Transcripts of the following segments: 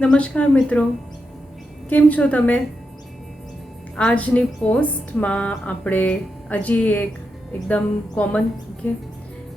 નમસ્કાર મિત્રો. કેમ છો તમે? આજની પોસ્ટમાં આપણે હજી એક એકદમ કોમન કે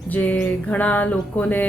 જે ઘણા લોકોને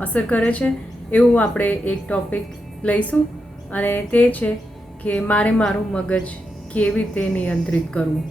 અસર કરે છે એવું આપણે એક ટોપિક લઈશું. અને તે છે કે મારે મારું મગજ કેવી રીતે નિયંત્રિત કરવું?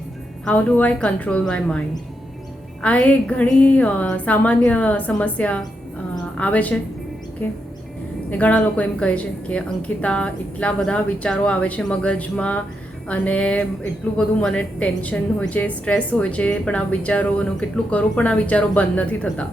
How do I control my mind આ એક ઘણી સામાન્ય સમસ્યા આવે છે. ને ઘણા લોકો એમ કહે છે કે અંકિતા, એટલા બધા વિચારો આવે છે મગજમાં અને એટલું બધું મને ટેન્શન હોય છે, સ્ટ્રેસ હોય છે, પણ આ વિચારોનું કેટલું કરું પણ આ વિચારો બંધ નથી થતા.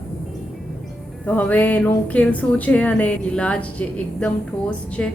તો હવે એનો ઉકેલ શું છે અને ઈલાજ જે એકદમ ઠોસ છે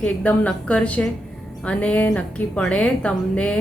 કે એકદમ નક્કર છે અને નક્કીપણે તમને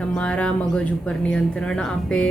તમારા મગજ ઉપર નિયંત્રણ આપે,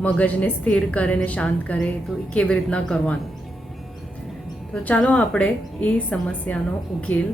મગજને સ્થિર કરે ને શાંત કરે, તો એ કેવી રીતના કરવાનું? તો ચાલો આપણે એ સમસ્યાનો ઉકેલ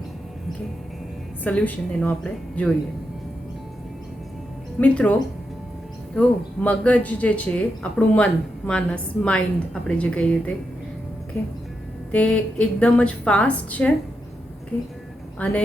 ઓકે સોલ્યુશન એનો આપણે જોઈએ. મિત્રો, તો મગજ જે છે, આપણું મન, માનસ માઇન્ડ આપણે જે કહીએ તે ઓકે તે એકદમ જ ફાસ્ટ છે ઓકે અને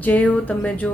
જેઓ તમે જો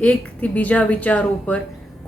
એકથી બીજા વિચારો ઉપર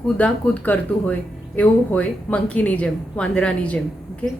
કૂદાકૂદ કરતું હોય, એવું હોય, મંકીની જેમ, વાંદરાની જેમ ઓકે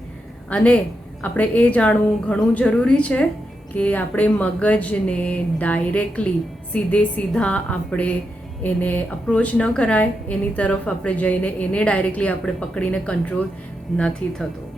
અને આપણે એ જાણવું ઘણું જરૂરી છે કે આપણે મગજને ડાયરેક્ટલી સીધે સીધા આપણે એને અપ્રોચ ન કરાય. એની તરફ આપણે જઈને એને ડાયરેક્ટલી આપણે પકડીને કંટ્રોલ નથી થતો.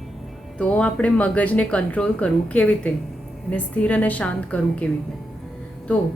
તો આપણે મગજને કંટ્રોલ કરવું કેવી રીતે? એને સ્થિર અને શાંત કરવું કેવી રીતે? તો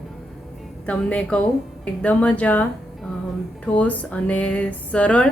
તમને કહું, એકદમ જ આ ઠોસ અને સરળ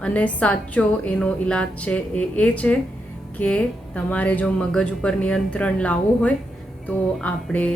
અને સાચો એનો ઈલાજ છે એ એ છે કે તમારે જો મગજ ઉપર નિયંત્રણ લાવવું હોય, તો આપણે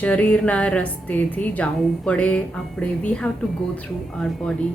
શરીરના રસ્તેથી જવું પડે. આપણે we have to go through our body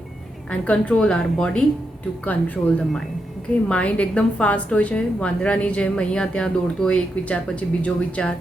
and control our body to control the mind okay mind એકદમ ફાસ્ટ હોય છે. વાંદરાની જેમ અહીંયા ત્યાં દોડતો હોય, એક વિચાર પછી બીજો વિચાર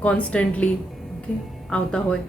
કોન્સ્ટન્ટલી ઓકે આવતા હોય.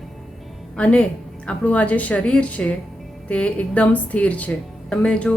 અને આપણું આ જે શરીર છે, તે એકદમ સ્થિર છે. તમે જો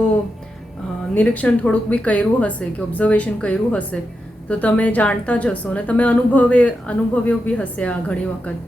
નિરીક્ષણ થોડુંક બી કર્યું હશે કે ઓબ્ઝર્વેશન કર્યું હશે, તો તમે જાણતા જ હશો ને તમે અનુભવે, અનુભવ્યો બી હશે આ ઘણી વખત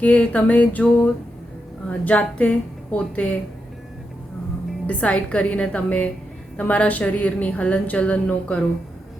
કે તમે જો જાતે પોતે ડિસાઈડ કરીને તમે તમારા શરીરની હલનચલન ન કરો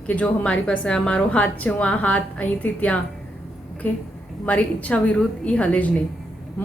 કે જો મારી પાસે આ મારો હાથ છે, હું આ હાથ અહીંથી ત્યાં, ઓકે? મારી ઈચ્છા વિરુદ્ધ એ હલે જ નહીં.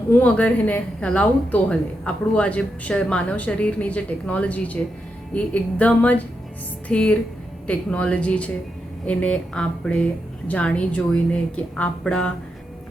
હું અગર એને હલાવું તો હલે. આપણું આ જે માનવ શરીરની જે ટેકનોલોજી છે એ એકદમ જ સ્થિર ટેકનોલોજી છે. એને આપણે જાણી જોઈને કે આપણા,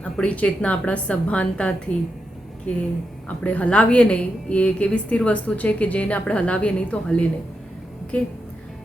આપણી ચેતના આપણા સભાનતાથી કે આપણે હલાવીએ નહીં, એ એક એવી સ્થિર વસ્તુ છે કે જેને આપણે હલાવીએ નહીં તો હલે નહીં. ઓકે?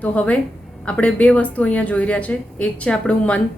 તો હવે આપણે બે વસ્તુ અહીંયા જોઈ રહ્યા છે. એક છે આપણું મન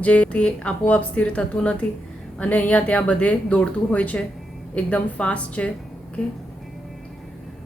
જે તે આપોઆપ સ્થિર થતું નથી અને અહીંયા ત્યાં બધે દોડતું હોય છે. એકદમ ફાસ્ટ છે. ઓકે?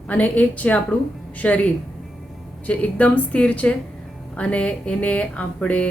અને એક છે આપણું શરીર જે એકદમ સ્થિર છે અને એને આપણે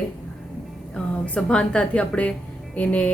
સભાનતાથી આપણે એને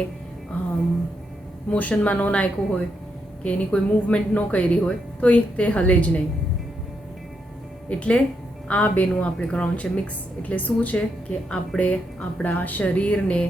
મોશનમાં ન નાખ્યું હોય કે એની કોઈ મૂવમેન્ટ ન કરી હોય, તો એ તે હલે જ નહીં. એટલે આ બેનું આપણે કરવાનું છે. મિક્સ એટલે શું છે કે આપણે આપણા શરીરને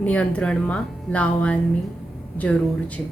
નિયંત્રણમાં લાવવાની જરૂર છે.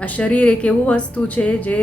આ શરીર એક એવું વસ્તુ છે જે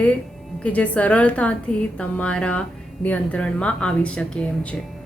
કે જે સરળતાથી તમારા નિયંત્રણમાં આવી શકે એમ છે.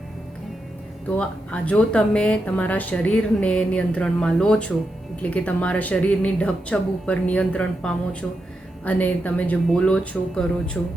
તો આ જો તમે તમારા શરીરને નિયંત્રણમાં લો છો, એટલે કે તમારા શરીરની ઢબછબ ઉપર નિયંત્રણ પામો છો, અને તમે જે બોલો છો, કરો છો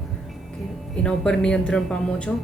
એના ઉપર નિયંત્રણ પામો છો,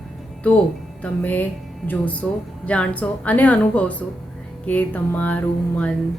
તો તમે જોશો, જાણશો અને અનુભવશો કે તમારું મન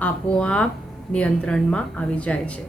આપોઆપ નિયંત્રણમાં આવી જાય છે.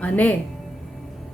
અને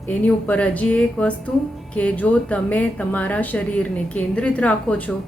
એની ઉપર હજી એક વસ્તુ કે જો તમે તમારા શરીરને કેન્દ્રિત રાખો છો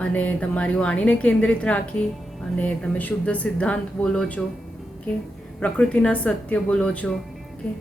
અને તમારી વાણીને કેન્દ્રિત રાખી અને તમે શુદ્ધ સિદ્ધાંત બોલો છો, કે પ્રકૃતિના સત્ય બોલો છો, કે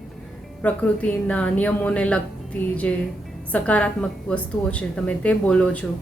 પ્રકૃતિના નિયમોને લગતી જે સકારાત્મક વસ્તુઓ છે તમે તે બોલો છો,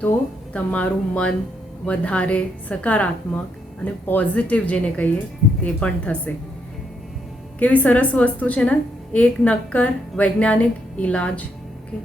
તો તમારું મન વધારે સકારાત્મક અને પોઝિટિવ જેને કહીએ તે પણ થશે. કેવી સરસ વસ્તુ છે ને? એક નક્કર વૈજ્ઞાનિક ઈલાજ. ઓકે?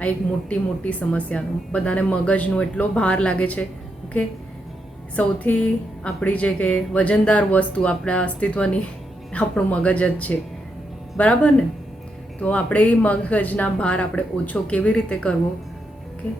આ એક મોટી મોટી સમસ્યાનું. બધાને મગજનો એટલો ભાર લાગે છે. ઓકે? સૌથી આપણી જે કે વજનદાર વસ્તુ આપણા અસ્તિત્વની, આપણું મગજ જ છે. બરાબર ને? તો આપણે એ મગજના ભાર આપણે ઓછો કેવી રીતે કરવો? કે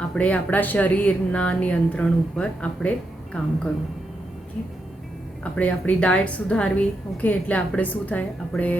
આપણે આપણા શરીરના નિયંત્રણ ઉપર આપણે કામ કરવું. ઓકે આપણે આપણી ડાયટ સુધારવી ઓકે એટલે આપણે શું થાય? આપણે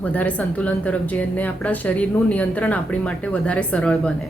વધારે સંતુલન તરફ જઈએ અને આપણા શરીરનું નિયંત્રણ આપણી માટે વધારે સરળ બને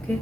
ઓકે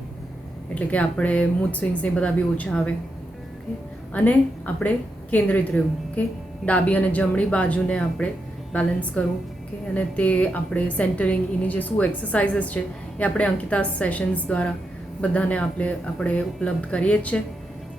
એટલે કે આપણે મૂડ સ્વિંગ્સ ને બધા બી ઓછા આવે ઓકે અને આપણે કેન્દ્રિત રહેવું ઓકે ડાબી અને જમણી બાજુને આપણે બેલેન્સ કરવું ઓકે અને તે આપણે સેન્ટરિંગ એની જે શું એક્સરસાઇઝીસ છે, એ આપણે અંકિતા સેશન્સ દ્વારા બધાને આપણે આપણે ઉપલબ્ધ કરીએ જ છે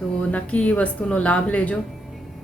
તો નક્કી એ વસ્તુનો લાભ લેજો.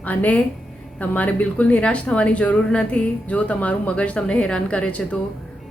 અને તમારે બિલકુલ નિરાશ થવાની જરૂર નથી. જો તમારું મગજ તમને હેરાન કરે છે તો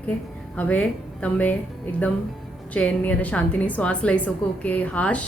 કે હવે તમે એકદમ ચેનની અને શાંતિની શ્વાસ લઈ શકો કે, હાશ,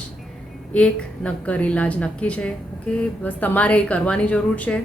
એક નક્કર ઇલાજ નક્કી છે. ઓકે? બસ તમારે એ કરવાની જરૂર છે.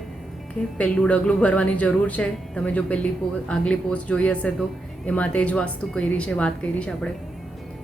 કે પહેલું ડગલું ભરવાની જરૂર છે. તમે જો પહેલી પો, આગલી પોસ્ટ જોઈ હશે તો, એમાં તે જ વસ્તુ કરી છે, વાત કરી છે આપણે.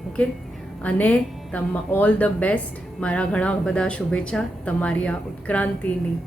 ઓકે? અને તમ ઓલ ધ બેસ્ટ, મારા ઘણા બધા શુભેચ્છા તમારી આ ઉત્ક્રાંતિની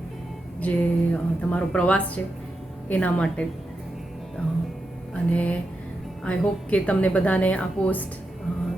જે તમારો પ્રવાસ છે, એના માટે. અને આઈ હોપ કે તમને બધાને આ પોસ્ટ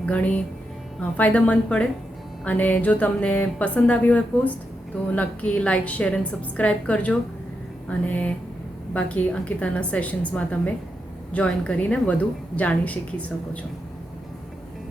ઘણી ફાયદામંદ પડે. અને જો તમને પસંદ આવી હોય પોસ્ટ, તો નક્કી લાઇક શેર એન્ડ સબસ્ક્રાઈબ કરજો. અને બાકી અંકિતાના સેશન્સમાં તમે જોઈન કરીને વધુ જાણી શીખી શકો છો.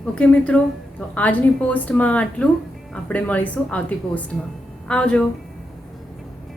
ઓકે મિત્રો તો આજની પોસ્ટમાં આટલું. આપણે મળીશું આવતી પોસ્ટમાં. આવજો.